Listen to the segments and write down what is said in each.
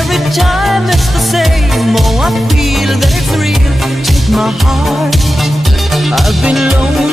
every time it's the same. Oh, I feel that it's real. Take my heart. I've been lonely.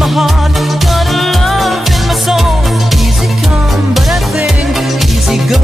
my heart, got a love in my soul. Easy come, but I think easy go.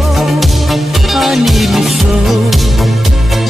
I need you so.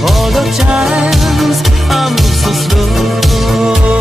All the times I move so slow.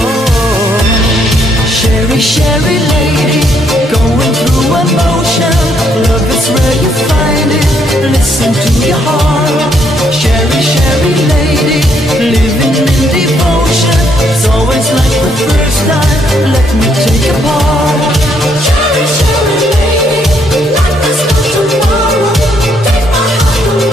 Cheri, Cheri.